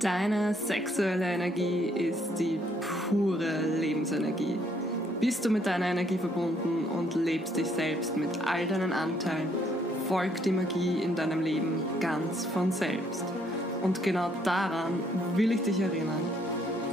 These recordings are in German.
Deine sexuelle Energie ist die pure Lebensenergie. Bist du mit deiner Energie verbunden und lebst dich selbst mit all deinen Anteilen, folgt die Magie in deinem Leben ganz von selbst. Und genau daran will ich dich erinnern.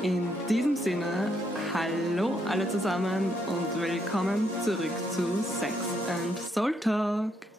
In diesem Sinne, hallo alle zusammen und willkommen zurück zu Sex and Soul Talk.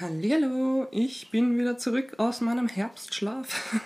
Hallo, ich bin wieder zurück aus meinem Herbstschlaf.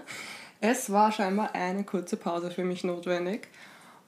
es war scheinbar eine kurze Pause für mich notwendig.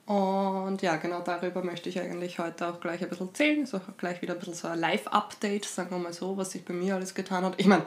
Und ja, genau darüber möchte ich eigentlich heute auch gleich ein bisschen erzählen. So gleich wieder ein bisschen so ein Live-Update, sagen wir mal so, was sich bei mir alles getan hat. Ich meine,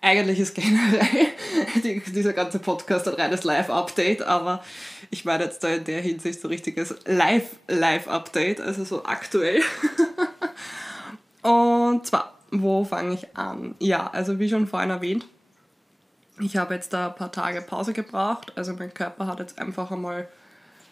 eigentlich ist generell die, dieser ganze Podcast ein reines Live-Update, aber ich meine jetzt da in der Hinsicht so richtiges Live-Live-Update, also so aktuell. Und zwar wo fange ich an? Ja, also wie schon vorhin erwähnt, ich habe jetzt da ein paar Tage Pause gebraucht. Also mein Körper hat jetzt einfach einmal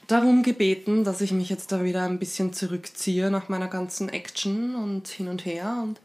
darum gebeten, dass ich mich jetzt da wieder ein bisschen zurückziehe nach meiner ganzen Action und hin und her. Und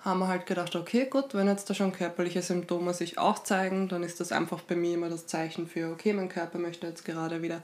haben wir halt gedacht, okay, gut, wenn jetzt da schon körperliche Symptome sich auch zeigen, dann ist das einfach bei mir immer das Zeichen für, okay, mein Körper möchte jetzt gerade wieder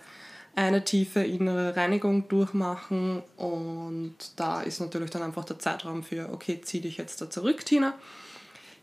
eine tiefe innere Reinigung durchmachen und da ist natürlich dann einfach der Zeitraum für, okay, zieh dich jetzt da zurück, Tina.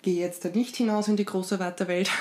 Geh jetzt da nicht hinaus in die große weite Welt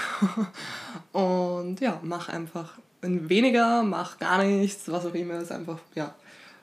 und ja, mach einfach weniger, mach gar nichts, was auch immer es einfach ja,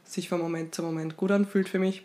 sich von Moment zu Moment gut anfühlt für mich.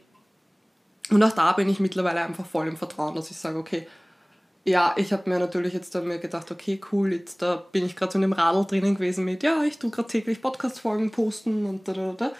Und auch da bin ich mittlerweile einfach voll im Vertrauen, dass ich sage, okay, ja, ich habe mir natürlich jetzt dann mir gedacht, okay, cool, jetzt da bin ich gerade so in dem Radl drinnen gewesen mit, ja, ich tue gerade täglich Podcast-Folgen posten und da, da, da.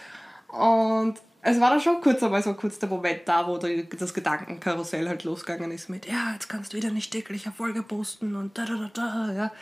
Und es war dann schon kurz einmal so kurz der Moment da, wo das Gedankenkarussell halt losgegangen ist mit, ja, jetzt kannst du wieder nicht täglich eine Folge posten und da, da, da, da, ja.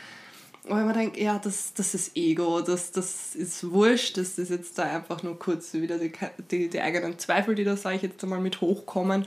Und wenn man denkt, ja, das, das ist Ego, das, das ist wurscht, das ist jetzt da einfach nur kurz wieder die, die, die eigenen Zweifel, die da, sage ich jetzt einmal, mit hochkommen.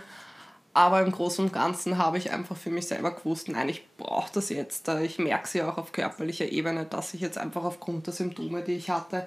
Aber im Großen und Ganzen habe ich einfach für mich selber gewusst, nein, ich brauche das jetzt. Ich merke sie auch auf körperlicher Ebene, dass ich jetzt einfach aufgrund der Symptome, die ich hatte,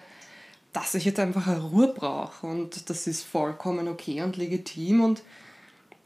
dass ich jetzt einfach eine Ruhe brauche. Und das ist vollkommen okay und legitim. Und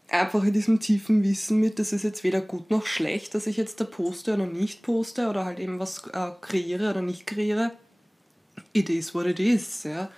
einfach in diesem tiefen Wissen mit, das ist jetzt weder gut noch schlecht, dass ich jetzt da poste oder nicht poste oder halt eben was äh, kreiere oder nicht kreiere. It is what it is. Ja.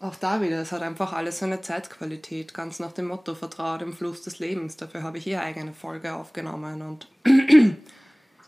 Auch da wieder, es hat einfach alles seine Zeitqualität, ganz nach dem Motto, vertraue dem Fluss des Lebens. Dafür habe ich hier eigene Folge aufgenommen und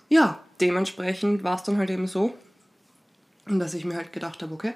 ja, dementsprechend war es dann halt eben so, dass ich mir halt gedacht habe, okay,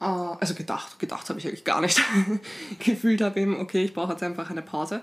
äh, also gedacht, gedacht habe ich eigentlich gar nicht, gefühlt habe eben, okay, ich brauche jetzt einfach eine Pause.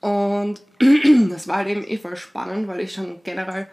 Und das war halt eben eh voll spannend, weil ich schon generell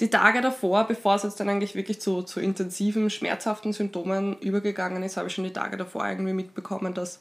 die Tage davor, bevor es jetzt dann eigentlich wirklich zu, zu intensiven, schmerzhaften Symptomen übergegangen ist, habe ich schon die Tage davor irgendwie mitbekommen, dass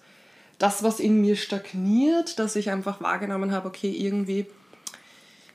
das, was in mir stagniert, dass ich einfach wahrgenommen habe, okay, irgendwie,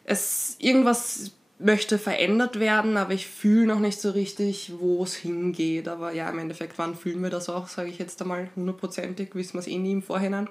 es, irgendwas möchte verändert werden, aber ich fühle noch nicht so richtig, wo es hingeht. Aber ja, im Endeffekt, wann fühlen wir das auch, sage ich jetzt einmal hundertprozentig, wissen wir es eh nie im Vorhinein.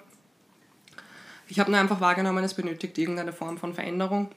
Ich habe nur einfach wahrgenommen, es benötigt irgendeine Form von Veränderung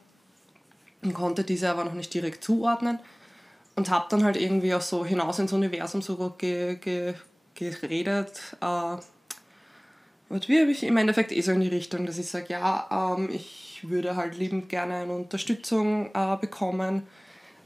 und konnte diese aber noch nicht direkt zuordnen und habe dann halt irgendwie auch so hinaus ins Universum so ge, ge, geredet. Äh, und wie habe ich im Endeffekt eh so in die Richtung, dass ich sage, ja, ähm, ich würde halt liebend gerne eine Unterstützung äh, bekommen,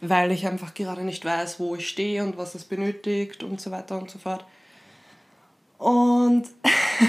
weil ich einfach gerade nicht weiß, wo ich stehe und was es benötigt und so weiter und so fort. Und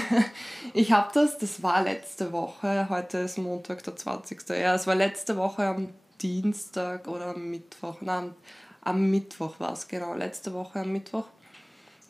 ich habe das, das war letzte Woche, heute ist Montag, der 20. Ja, es war letzte Woche am Dienstag oder am Mittwoch, nein, am Mittwoch war es, genau, letzte Woche am Mittwoch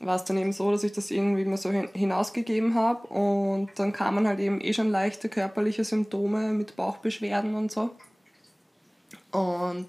war es dann eben so, dass ich das irgendwie mal so hinausgegeben habe und dann kamen halt eben eh schon leichte körperliche Symptome mit Bauchbeschwerden und so. Und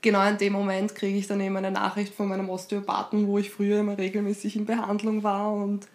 genau in dem Moment kriege ich dann eben eine Nachricht von meinem Osteopathen, wo ich früher immer regelmäßig in Behandlung war. Und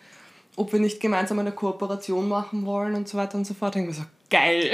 ob wir nicht gemeinsam eine Kooperation machen wollen und so weiter und so fort. Ich habe mir so, geil,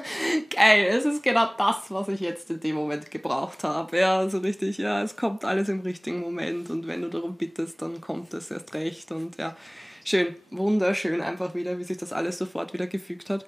geil, es ist genau das, was ich jetzt in dem Moment gebraucht habe. Ja, so richtig, ja, es kommt alles im richtigen Moment und wenn du darum bittest, dann kommt es erst recht und ja, schön, wunderschön einfach wieder, wie sich das alles sofort wieder gefügt hat.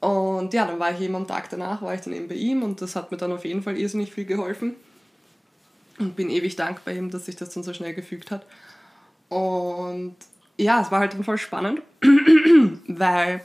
Und ja, dann war ich eben am Tag danach, war ich dann eben bei ihm und das hat mir dann auf jeden Fall irrsinnig viel geholfen und bin ewig dankbar ihm, dass sich das dann so schnell gefügt hat. Und ja, es war halt voll spannend, weil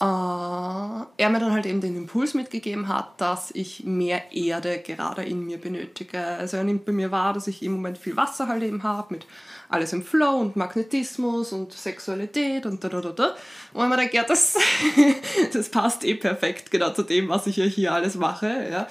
äh, er mir dann halt eben den Impuls mitgegeben hat, dass ich mehr Erde gerade in mir benötige. Also er nimmt bei mir wahr, dass ich im Moment viel Wasser halt eben habe mit alles im Flow und Magnetismus und Sexualität und da da da da. Und man denkt, ja, das, das passt eh perfekt genau zu dem, was ich ja hier alles mache. Ja.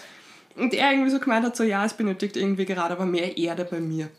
Und er irgendwie so gemeint hat, so ja, es benötigt irgendwie gerade aber mehr Erde bei mir.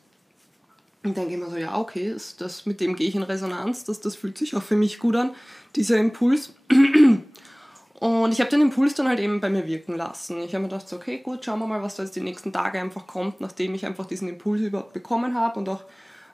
Und denke ich mir so, ja, okay, das, das, mit dem gehe ich in Resonanz, das, das fühlt sich auch für mich gut an, dieser Impuls. Und ich habe den Impuls dann halt eben bei mir wirken lassen. Ich habe mir gedacht, so, okay, gut, schauen wir mal, was da jetzt die nächsten Tage einfach kommt, nachdem ich einfach diesen Impuls überhaupt bekommen habe und auch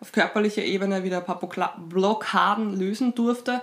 auf körperlicher Ebene wieder ein paar Blockaden lösen durfte.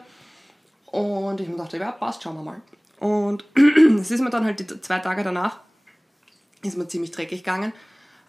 Und ich mir dachte, ja, passt, schauen wir mal. Und es ist mir dann halt die zwei Tage danach, ist mir ziemlich dreckig gegangen.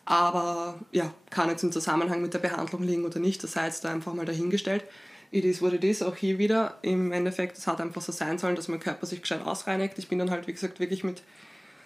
Aber ja, kann jetzt im Zusammenhang mit der Behandlung liegen oder nicht, das sei jetzt da einfach mal dahingestellt. It is what it is, auch hier wieder. Im Endeffekt, es hat einfach so sein sollen, dass mein Körper sich gescheit ausreinigt. Ich bin dann halt, wie gesagt, wirklich mit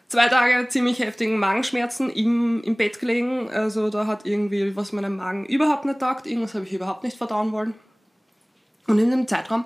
zwei Tagen ziemlich heftigen Magenschmerzen im, im Bett gelegen. Also da hat irgendwie was meinem Magen überhaupt nicht taugt. Irgendwas habe ich überhaupt nicht verdauen wollen. Und in dem Zeitraum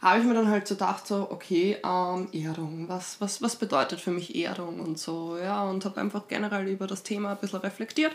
habe ich mir dann halt so gedacht, so, okay, ähm, Erdung, was, was, was bedeutet für mich Erdung und so, ja, und habe einfach generell über das Thema ein bisschen reflektiert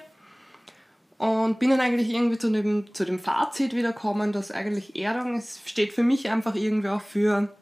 und bin dann eigentlich irgendwie zu dem, zu dem Fazit wiederkommen, dass eigentlich Erdung es steht für mich einfach irgendwie auch für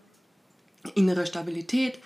innere Stabilität,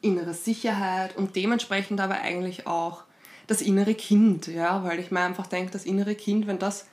innere Sicherheit und dementsprechend aber eigentlich auch das innere Kind, ja, weil ich mir einfach denke, das innere Kind, wenn das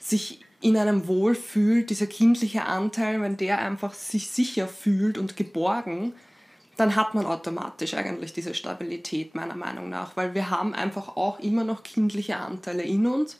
sich in einem wohlfühlt, dieser kindliche Anteil, wenn der einfach sich sicher fühlt und geborgen, dann hat man automatisch eigentlich diese Stabilität meiner Meinung nach, weil wir haben einfach auch immer noch kindliche Anteile in uns.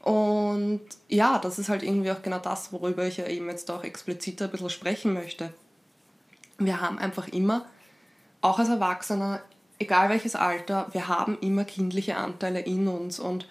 Und ja, das ist halt irgendwie auch genau das, worüber ich ja eben jetzt auch expliziter ein bisschen sprechen möchte. Wir haben einfach immer, auch als Erwachsener, egal welches Alter, wir haben immer kindliche Anteile in uns und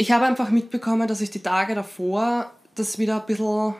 ich habe einfach mitbekommen, dass ich die Tage davor das wieder ein bisschen,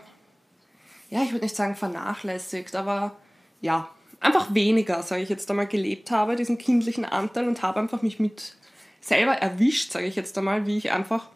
ja, ich würde nicht sagen vernachlässigt, aber ja, einfach weniger, sage ich jetzt einmal, gelebt habe, diesen kindlichen Anteil und habe einfach mich mit selber erwischt, sage ich jetzt einmal, wie ich einfach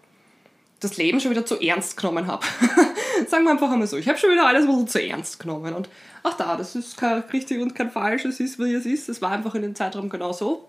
das Leben schon wieder zu ernst genommen habe. Sagen wir einfach einmal so, ich habe schon wieder alles ein bisschen zu ernst genommen und ach da, das ist kein richtig und kein falsch, es ist, wie es ist, es war einfach in dem Zeitraum genau so.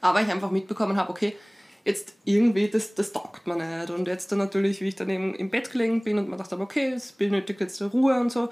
Aber ich einfach mitbekommen habe, okay, jetzt irgendwie, das, das taugt mir nicht. Und jetzt dann natürlich, wie ich dann eben im Bett gelegen bin und mir dachte, okay, es benötigt jetzt Ruhe und so,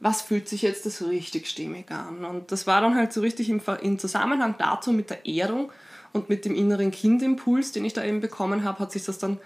was fühlt sich jetzt das richtig stimmig an? Und das war dann halt so richtig im, im Zusammenhang dazu mit der Erdung und mit dem inneren Kindimpuls, den ich da eben bekommen habe, hat sich das dann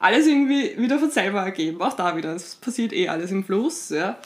alles irgendwie wieder von selber ergeben. Auch da wieder, es passiert eh alles im Fluss. Ja.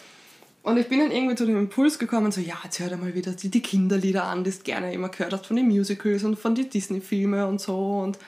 Und ich bin dann irgendwie zu dem Impuls gekommen, so, ja, jetzt hör dir mal wieder die, die Kinderlieder an, die du gerne immer gehört hast von den Musicals und von den Disney-Filmen und so. Und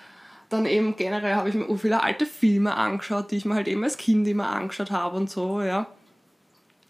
dann eben generell habe ich mir auch viele alte Filme angeschaut, die ich mir halt eben als Kind immer angeschaut habe und so, ja.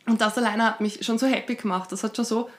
Und das alleine hat mich schon so happy gemacht. Das hat schon so,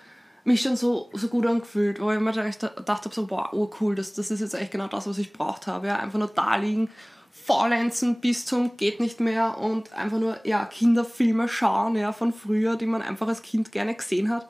mich schon so, so gut angefühlt, wo ich mir gedacht habe, so, wow, oh cool, das, das ist jetzt echt genau das, was ich braucht habe. Ja. Einfach nur da liegen, faulenzen bis zum geht nicht mehr und einfach nur ja, Kinderfilme schauen ja, von früher, die man einfach als Kind gerne gesehen hat.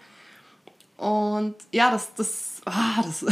Und ja, das, das, ah, das,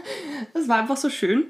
das war einfach so schön.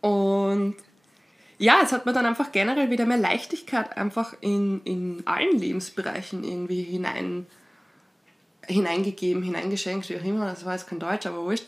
Und ja, es hat mir dann einfach generell wieder mehr Leichtigkeit einfach in, in allen Lebensbereichen irgendwie hinein, hineingegeben, hineingeschenkt, wie auch immer. Das war jetzt kein Deutsch, aber wurscht.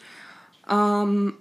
Ähm,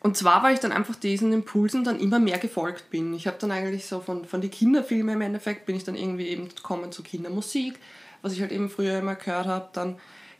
und zwar, weil ich dann einfach diesen Impulsen dann immer mehr gefolgt bin. Ich habe dann eigentlich so von, von den Kinderfilmen im Endeffekt bin ich dann irgendwie eben gekommen zu Kindermusik, was ich halt eben früher immer gehört habe. Dann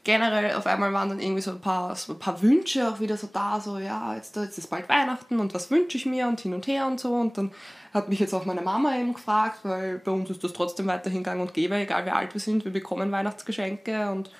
generell auf einmal waren dann irgendwie so ein paar, so ein paar Wünsche auch wieder so da, so ja, jetzt, jetzt ist bald Weihnachten und was wünsche ich mir und hin und her und so. Und dann hat mich jetzt auch meine Mama eben gefragt, weil bei uns ist das trotzdem weiterhin gang und gäbe, egal wie alt wir sind, wir bekommen Weihnachtsgeschenke und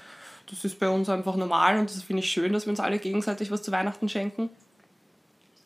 das ist bei uns einfach normal und das finde ich schön, dass wir uns alle gegenseitig was zu Weihnachten schenken.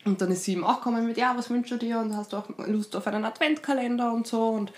Und dann ist sie ihm auch gekommen mit, ja, was wünschst du dir und hast du auch Lust auf einen Adventkalender und so und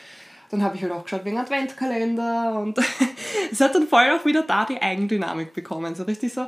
dann habe ich halt auch geschaut wegen Adventkalender und es hat dann voll auch wieder da die Eigendynamik bekommen. So richtig so,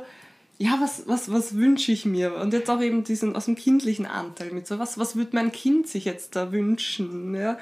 ja, was, was, was wünsche ich mir? Und jetzt auch eben diesen aus dem kindlichen Anteil mit so, was, was würde mein Kind sich jetzt da wünschen? Ja?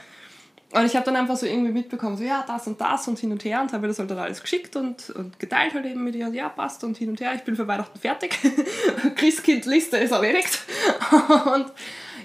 Und ich habe dann einfach so irgendwie mitbekommen, so ja, das und das und hin und her und habe das halt dann alles geschickt und, und geteilt halt eben mit ihr und ja, passt und hin und her, ich bin für Weihnachten fertig. Christkind-Liste ist erledigt. und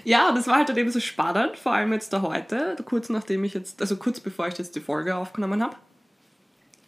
ja, das war halt dann eben so spannend, vor allem jetzt da heute, kurz nachdem ich jetzt, also kurz bevor ich jetzt die Folge aufgenommen habe.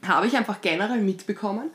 habe ich einfach generell mitbekommen,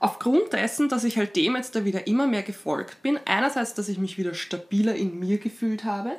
aufgrund dessen, dass ich halt dem jetzt da wieder immer mehr gefolgt bin, einerseits, dass ich mich wieder stabiler in mir gefühlt habe,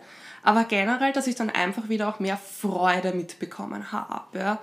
aber generell, dass ich dann einfach wieder auch mehr Freude mitbekommen habe. Ja.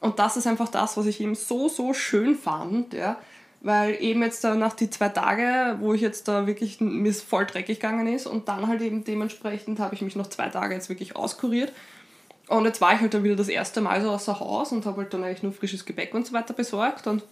Und das ist einfach das, was ich eben so, so schön fand, ja. Weil eben jetzt da nach die zwei Tage, wo ich jetzt da wirklich mir voll dreckig gegangen ist und dann halt eben dementsprechend habe ich mich noch zwei Tage jetzt wirklich auskuriert. Und jetzt war ich halt dann wieder das erste Mal so außer Haus und habe halt dann eigentlich nur frisches Gebäck und so weiter besorgt und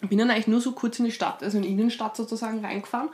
bin dann eigentlich nur so kurz in die Stadt, also in die Innenstadt sozusagen reingefahren,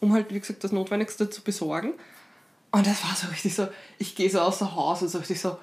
um halt, wie gesagt, das Notwendigste zu besorgen. Und das war so richtig so, ich gehe so außer Haus und so richtig so,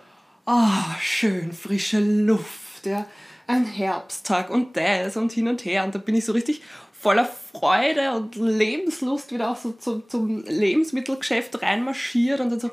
oh, schön, frische Luft, ja, ein Herbsttag und das und hin und her. Und da bin ich so richtig voller Freude und Lebenslust wieder auch so zum, zum Lebensmittelgeschäft reinmarschiert und dann so,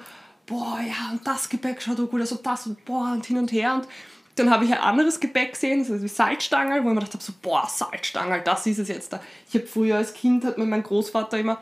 boah, ja, und das Gebäck schaut so gut aus und das und boah, und hin und her. Und dann habe ich ein anderes Gebäck gesehen, so wie Salzstangerl, wo ich mir gedacht habe, so, boah, Salzstangerl, das ist es jetzt da. Ich habe früher als Kind, hat mir mein Großvater immer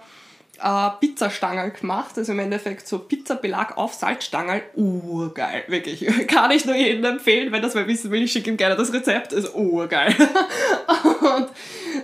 äh, Pizzastangerl gemacht, also im Endeffekt so Pizzabelag auf Salzstangerl. Urgeil, wirklich. Kann ich nur jedem empfehlen, wenn das mal wissen will, ich schicke ihm gerne das Rezept, ist urgeil. und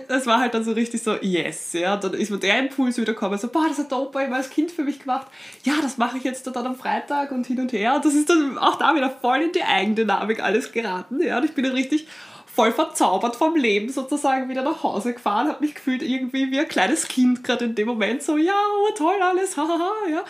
das war halt dann so richtig so, yes, ja. Dann ist mir der Impuls wieder gekommen, so, boah, das hat der Opa immer als Kind für mich gemacht. Ja, das mache ich jetzt dann am Freitag und hin und her. Und das ist dann auch da wieder voll in die Eigendynamik alles geraten, ja. Und ich bin dann richtig voll verzaubert vom Leben sozusagen wieder nach Hause gefahren, habe mich gefühlt irgendwie wie ein kleines Kind gerade in dem Moment so, ja, oh, toll alles, hahaha, ja.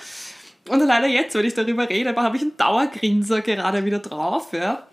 Und alleine jetzt, wenn ich darüber rede, habe ich einen Dauergrinser gerade wieder drauf, ja.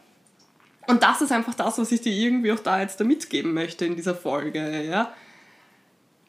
Und das ist einfach das, was ich dir irgendwie auch da jetzt da mitgeben möchte in dieser Folge, ja.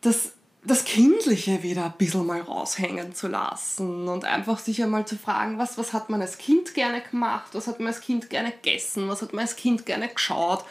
Das, das Kindliche wieder ein bisschen mal raushängen zu lassen und einfach sich einmal zu fragen, was, was hat man als Kind gerne gemacht, was hat man als Kind gerne gegessen, was hat man als Kind gerne geschaut,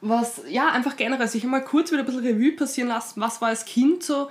was, ja, einfach generell sich einmal kurz wieder ein bisschen Revue passieren lassen, was war als Kind so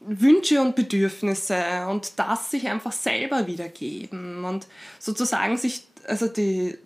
Wünsche und Bedürfnisse und das sich einfach selber wiedergeben und sozusagen sich, also die,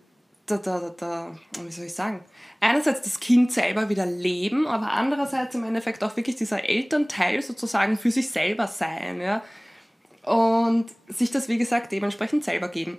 da, da, da, da, wie soll ich sagen, einerseits das Kind selber wieder leben, aber andererseits im Endeffekt auch wirklich dieser Elternteil sozusagen für sich selber sein, ja, und sich das, wie gesagt, dementsprechend selber geben.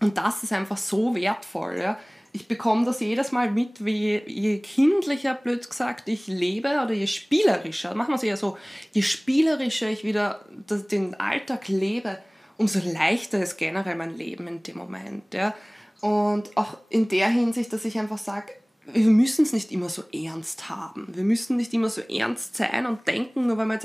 Und das ist einfach so wertvoll, ja ich bekomme das jedes Mal mit, wie je kindlicher, blöd gesagt, ich lebe oder je spielerischer, machen wir es eher so, je spielerischer ich wieder den Alltag lebe, umso leichter ist generell mein Leben in dem Moment. Ja? Und auch in der Hinsicht, dass ich einfach sage, wir müssen es nicht immer so ernst haben. Wir müssen nicht immer so ernst sein und denken, nur weil wir jetzt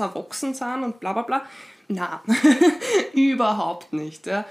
erwachsen sind und bla bla bla. Na, überhaupt nicht. Ja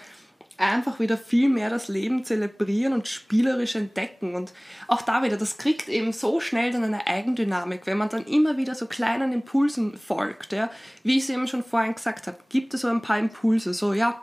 einfach wieder viel mehr das Leben zelebrieren und spielerisch entdecken. Und auch da wieder, das kriegt eben so schnell dann eine Eigendynamik, wenn man dann immer wieder so kleinen Impulsen folgt. Ja. Wie ich es eben schon vorhin gesagt habe, gibt es so ein paar Impulse, so ja,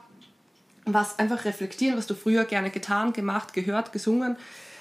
was einfach reflektieren, was du früher gerne getan, gemacht, gehört, gesungen,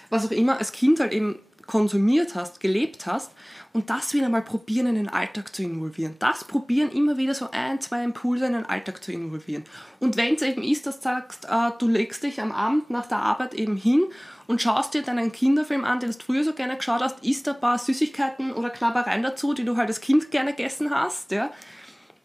was auch immer als Kind halt eben konsumiert hast, gelebt hast und das wieder mal probieren in den Alltag zu involvieren. Das probieren immer wieder so ein, zwei Impulse in den Alltag zu involvieren. Und wenn es eben ist, dass du sagst, äh, du legst dich am Abend nach der Arbeit eben hin und schaust dir deinen Kinderfilm an, den du früher so gerne geschaut hast, isst ein paar Süßigkeiten oder Knabbereien dazu, die du halt als Kind gerne gegessen hast, ja,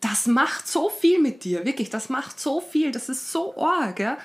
das macht so viel mit dir, wirklich, das macht so viel, das ist so arg, ja.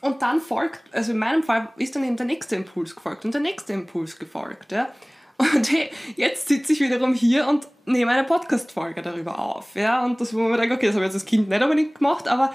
Und dann folgt, also in meinem Fall ist dann eben der nächste Impuls gefolgt und der nächste Impuls gefolgt. Ja? Und hey, jetzt sitze ich wiederum hier und nehme eine Podcast-Folge darüber auf. Ja? Und das, wo man denkt, okay, das habe ich jetzt als Kind nicht unbedingt gemacht, aber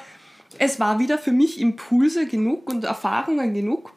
es war wieder für mich Impulse genug und Erfahrungen genug,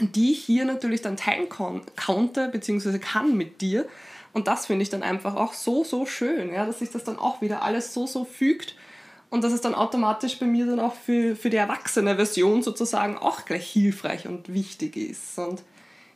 die ich hier natürlich dann teilen kon konnte, beziehungsweise kann mit dir. Und das finde ich dann einfach auch so, so schön, ja? dass sich das dann auch wieder alles so, so fügt und dass es dann automatisch bei mir dann auch für, für die erwachsene Version sozusagen auch gleich hilfreich und wichtig ist. Und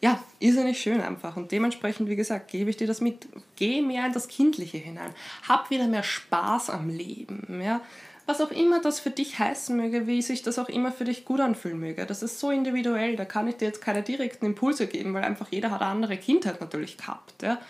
ja, ist ja nicht schön einfach. Und dementsprechend, wie gesagt, gebe ich dir das mit. Geh mehr in das Kindliche hinein. Hab wieder mehr Spaß am Leben. Ja? Was auch immer das für dich heißen möge, wie sich das auch immer für dich gut anfühlen möge. Das ist so individuell, da kann ich dir jetzt keine direkten Impulse geben, weil einfach jeder hat eine andere Kindheit natürlich gehabt. Ja?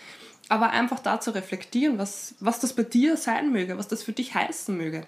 Aber einfach da zu reflektieren, was, was das bei dir sein möge, was das für dich heißen möge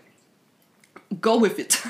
go with it.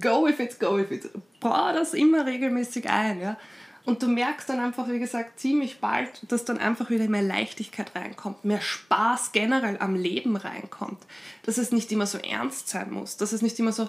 go with it, go with it. Bau das immer regelmäßig ein, ja. Und du merkst dann einfach, wie gesagt, ziemlich bald, dass dann einfach wieder mehr Leichtigkeit reinkommt, mehr Spaß generell am Leben reinkommt. Dass es nicht immer so ernst sein muss, dass es nicht immer so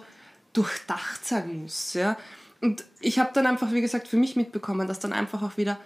durchdacht sein muss, ja. Und ich habe dann einfach, wie gesagt, für mich mitbekommen, dass dann einfach auch wieder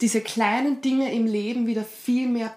diese kleinen Dinge im Leben wieder viel mehr,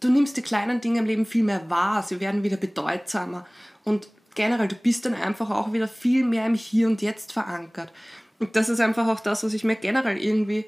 du nimmst die kleinen Dinge im Leben viel mehr wahr, sie werden wieder bedeutsamer und generell, du bist dann einfach auch wieder viel mehr im Hier und Jetzt verankert. Und das ist einfach auch das, was ich mir generell irgendwie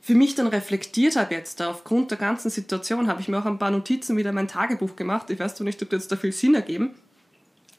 für mich dann reflektiert habe jetzt. Aufgrund der ganzen Situation habe ich mir auch ein paar Notizen wieder in mein Tagebuch gemacht. Ich weiß zwar nicht, ob das da viel Sinn ergeben,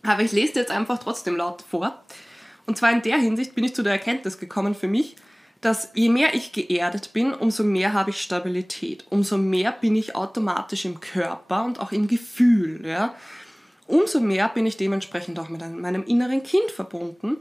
aber ich lese jetzt einfach trotzdem laut vor. Und zwar in der Hinsicht bin ich zu der Erkenntnis gekommen für mich, dass je mehr ich geerdet bin, umso mehr habe ich Stabilität, umso mehr bin ich automatisch im Körper und auch im Gefühl. Ja? Umso mehr bin ich dementsprechend auch mit meinem inneren Kind verbunden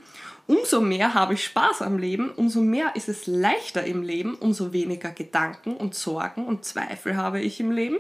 umso mehr habe ich Spaß am Leben, umso mehr ist es leichter im Leben, umso weniger Gedanken und Sorgen und Zweifel habe ich im Leben.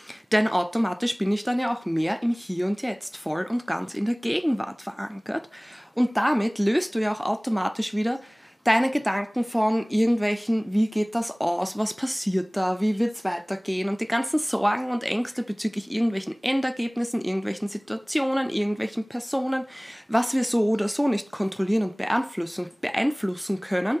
Denn automatisch bin ich dann ja auch mehr im Hier und Jetzt, voll und ganz in der Gegenwart verankert. Und damit löst du ja auch automatisch wieder deine Gedanken von irgendwelchen, wie geht das aus, was passiert da, wie wird es weitergehen und die ganzen Sorgen und Ängste bezüglich irgendwelchen Endergebnissen, irgendwelchen Situationen, irgendwelchen Personen, was wir so oder so nicht kontrollieren und beeinflussen, beeinflussen können.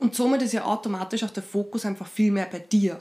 Und somit ist ja automatisch auch der Fokus einfach viel mehr bei dir.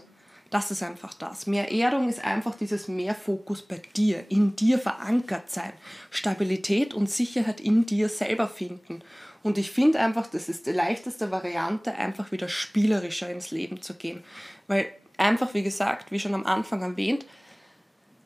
Das ist einfach das. Mehr Erdung ist einfach dieses mehr Fokus bei dir, in dir verankert sein, Stabilität und Sicherheit in dir selber finden. Und ich finde einfach, das ist die leichteste Variante, einfach wieder spielerischer ins Leben zu gehen. Weil einfach, wie gesagt, wie schon am Anfang erwähnt,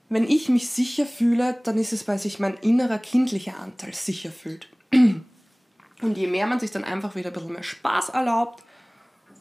wenn ich mich sicher fühle, dann ist es, weil sich mein innerer kindlicher Anteil sicher fühlt. Und je mehr man sich dann einfach wieder ein bisschen mehr Spaß erlaubt,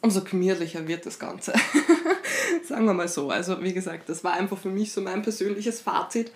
umso gemütlicher wird das Ganze. Sagen wir mal so. Also wie gesagt, das war einfach für mich so mein persönliches Fazit.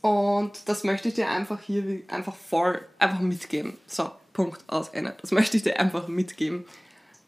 Und das möchte ich dir einfach hier einfach voll einfach mitgeben. So, Punkt aus Ende. Das möchte ich dir einfach mitgeben,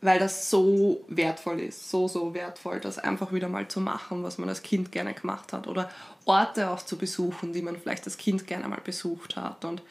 weil das so wertvoll ist, so, so wertvoll, das einfach wieder mal zu machen, was man als Kind gerne gemacht hat oder Orte auch zu besuchen, die man vielleicht als Kind gerne mal besucht hat und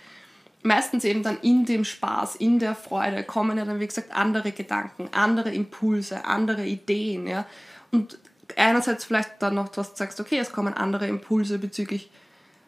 meistens eben dann in dem Spaß, in der Freude kommen ja dann, wie gesagt, andere Gedanken, andere Impulse, andere Ideen, ja. Und einerseits vielleicht dann noch, dass du sagst, okay, es kommen andere Impulse bezüglich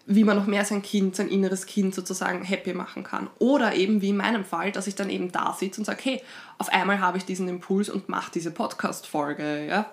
wie man noch mehr sein Kind, sein inneres Kind sozusagen happy machen kann. Oder eben wie in meinem Fall, dass ich dann eben da sitze und sage, hey, auf einmal habe ich diesen Impuls und mache diese Podcast-Folge. Ja?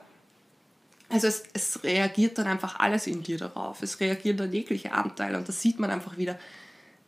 Also es, es reagiert dann einfach alles in dir darauf. Es reagiert dann jegliche Anteile und das sieht man einfach wieder.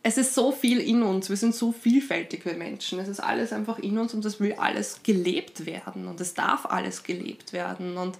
Es ist so viel in uns, wir sind so vielfältig, wir Menschen. Es ist alles einfach in uns und es will alles gelebt werden und es darf alles gelebt werden. Und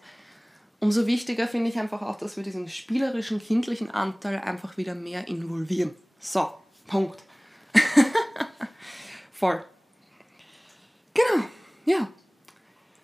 umso wichtiger finde ich einfach auch, dass wir diesen spielerischen, kindlichen Anteil einfach wieder mehr involvieren. So, Punkt. Voll. Genau, ja.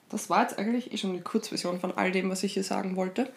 Das war jetzt eigentlich eh schon eine Kurzversion von all dem, was ich hier sagen wollte.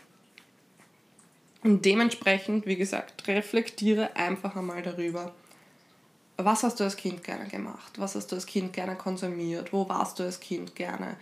Und dementsprechend, wie gesagt, reflektiere einfach einmal darüber, was hast du als Kind gerne gemacht? Was hast du als Kind gerne konsumiert? Wo warst du als Kind gerne?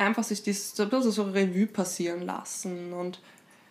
Einfach sich das ein bisschen so Revue passieren lassen und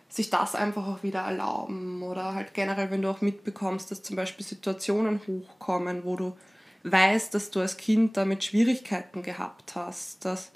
sich das einfach auch wieder erlauben. Oder halt generell, wenn du auch mitbekommst, dass zum Beispiel Situationen hochkommen, wo du weißt, dass du als Kind damit Schwierigkeiten gehabt hast, dass,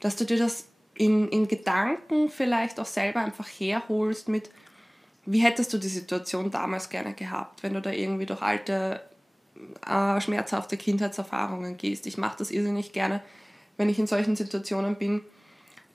dass du dir das in, in Gedanken vielleicht auch selber einfach herholst mit, wie hättest du die Situation damals gerne gehabt, wenn du da irgendwie durch alte, äh, schmerzhafte Kindheitserfahrungen gehst. Ich mache das irrsinnig gerne, wenn ich in solchen Situationen bin,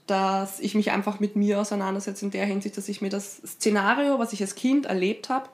dass ich mich einfach mit mir auseinandersetze in der Hinsicht, dass ich mir das Szenario, was ich als Kind erlebt habe,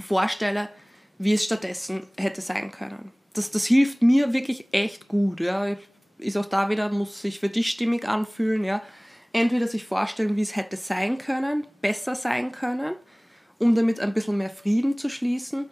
vorstelle, wie es stattdessen hätte sein können. Das, das hilft mir wirklich echt gut. Ja. Ist auch da wieder, muss sich für dich stimmig anfühlen. Ja. Entweder sich vorstellen, wie es hätte sein können, besser sein können, um damit ein bisschen mehr Frieden zu schließen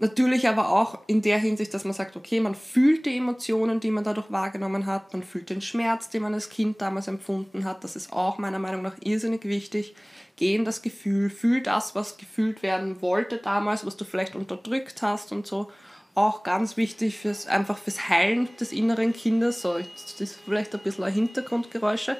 Natürlich aber auch in der Hinsicht, dass man sagt, okay, man fühlt die Emotionen, die man dadurch wahrgenommen hat, man fühlt den Schmerz, den man als Kind damals empfunden hat. Das ist auch meiner Meinung nach irrsinnig wichtig. Geh in das Gefühl, fühl das, was gefühlt werden wollte damals, was du vielleicht unterdrückt hast und so. Auch ganz wichtig fürs, einfach fürs Heilen des inneren Kindes. So, das ist vielleicht ein bisschen ein Hintergrundgeräusche.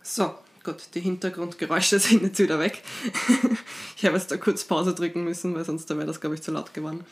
So, Gott, die Hintergrundgeräusche sind jetzt wieder weg. ich habe jetzt da kurz Pause drücken müssen, weil sonst wäre das, glaube ich, zu laut geworden.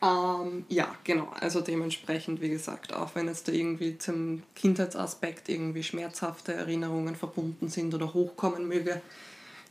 Ähm, ja, genau. Also dementsprechend, wie gesagt, auch wenn jetzt da irgendwie zum Kindheitsaspekt irgendwie schmerzhafte Erinnerungen verbunden sind oder hochkommen möge,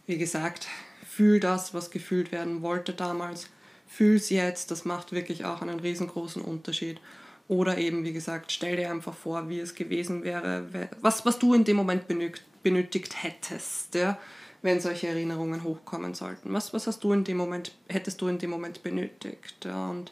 wie gesagt, fühl das, was gefühlt werden wollte damals, fühl es jetzt. Das macht wirklich auch einen riesengroßen Unterschied. Oder eben, wie gesagt, stell dir einfach vor, wie es gewesen wäre, was, was du in dem Moment benötigt hättest, ja, wenn solche Erinnerungen hochkommen sollten. Was, was hast du in dem Moment, hättest du in dem Moment benötigt? Ja, und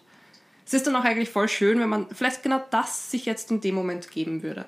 es ist dann auch eigentlich voll schön, wenn man vielleicht genau das sich jetzt in dem Moment geben würde.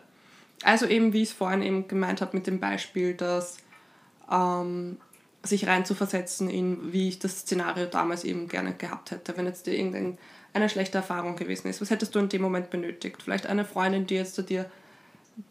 Also eben, wie ich es vorhin eben gemeint habe mit dem Beispiel, dass ähm, sich reinzuversetzen in, wie ich das Szenario damals eben gerne gehabt hätte, wenn jetzt dir irgendeine schlechte Erfahrung gewesen ist. Was hättest du in dem Moment benötigt? Vielleicht eine Freundin, die jetzt zu dir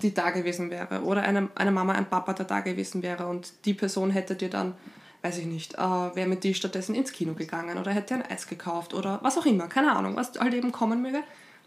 die da gewesen wäre oder eine, eine Mama, ein Papa, der da gewesen wäre und die Person hätte dir dann, weiß ich nicht, äh, wäre mit dir stattdessen ins Kino gegangen oder hätte ein Eis gekauft oder was auch immer, keine Ahnung, was halt eben kommen möge.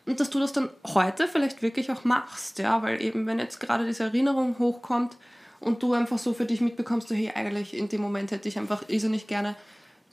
Und dass du das dann heute vielleicht wirklich auch machst, ja, weil eben, wenn jetzt gerade diese Erinnerung hochkommt und du einfach so für dich mitbekommst, so, hey, eigentlich in dem Moment hätte ich einfach irrsinnig gerne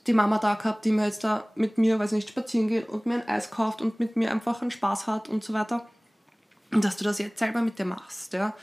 die Mama da gehabt, die mir jetzt da mit mir, weiß nicht, spazieren geht und mir ein Eis kauft und mit mir einfach einen Spaß hat und so weiter. Dass du das jetzt selber mit dir machst, ja.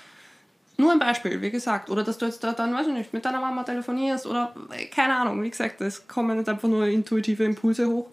Nur ein Beispiel, wie gesagt. Oder dass du jetzt da dann, weiß ich nicht, mit deiner Mama telefonierst oder keine Ahnung, wie gesagt, es kommen jetzt einfach nur intuitive Impulse hoch.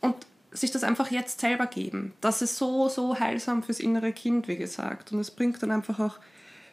Und sich das einfach jetzt selber geben. Das ist so, so heilsam fürs innere Kind, wie gesagt. Und es bringt dann einfach auch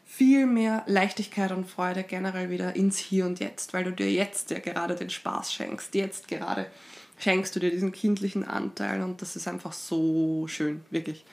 viel mehr Leichtigkeit und Freude generell wieder ins Hier und Jetzt, weil du dir jetzt ja gerade den Spaß schenkst. Jetzt gerade schenkst du dir diesen kindlichen Anteil und das ist einfach so schön, wirklich.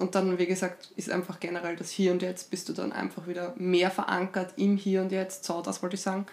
Und dann, wie gesagt, ist einfach generell das Hier und Jetzt, bist du dann einfach wieder mehr verankert im Hier und Jetzt. So, das wollte ich sagen.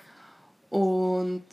Und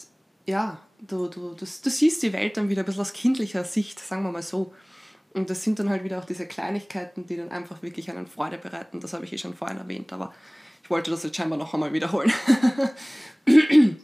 ja, du, du, du, du siehst die Welt dann wieder ein bisschen aus kindlicher Sicht, sagen wir mal so. Und das sind dann halt wieder auch diese Kleinigkeiten, die dann einfach wirklich einen Freude bereiten. Das habe ich eh schon vorhin erwähnt, aber ich wollte das jetzt scheinbar noch einmal wiederholen.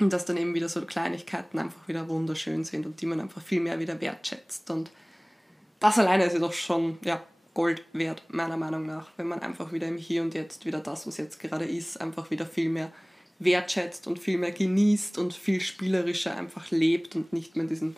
und dass dann eben wieder so Kleinigkeiten einfach wieder wunderschön sind und die man einfach viel mehr wieder wertschätzt. Und das alleine ist ja doch schon ja, Gold wert, meiner Meinung nach, wenn man einfach wieder im Hier und Jetzt wieder das, was jetzt gerade ist, einfach wieder viel mehr wertschätzt und viel mehr genießt und viel spielerischer einfach lebt und nicht mehr diesen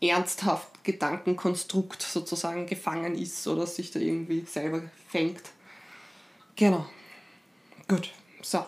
ernsthaft Gedankenkonstrukt sozusagen gefangen ist oder sich da irgendwie selber fängt. Genau. Gut. So.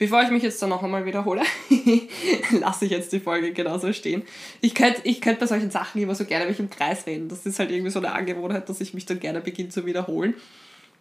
Bevor ich mich jetzt dann noch einmal wiederhole, lasse ich jetzt die Folge genauso stehen. Ich könnte ich könnt bei solchen Sachen immer so gerne mich im Kreis reden. Das ist halt irgendwie so eine Angewohnheit, dass ich mich dann gerne beginne zu wiederholen.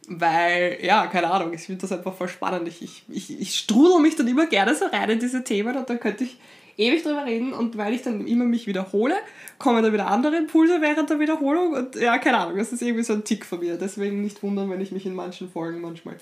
Weil, ja, keine Ahnung, ich finde das einfach voll spannend. Ich, ich, ich, ich strudel mich dann immer gerne so rein in diese Themen und dann könnte ich ewig drüber reden und weil ich dann immer mich wiederhole, kommen da wieder andere Impulse während der Wiederholung und ja, keine Ahnung, das ist irgendwie so ein Tick von mir. Deswegen nicht wundern, wenn ich mich in manchen Folgen manchmal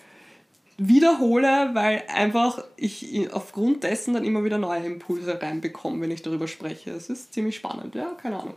wiederhole, weil einfach ich aufgrund dessen dann immer wieder neue Impulse reinbekomme, wenn ich darüber spreche. Es ist ziemlich spannend, ja, keine Ahnung.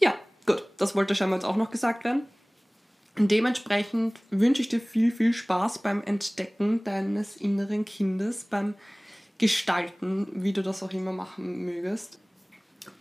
Ja, gut, das wollte scheinbar jetzt auch noch gesagt werden. Dementsprechend wünsche ich dir viel, viel Spaß beim Entdecken deines inneren Kindes, beim gestalten, wie du das auch immer machen mögest.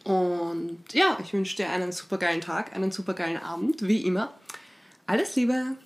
Und ja, ich wünsche dir einen super geilen Tag, einen super geilen Abend, wie immer. Alles Liebe!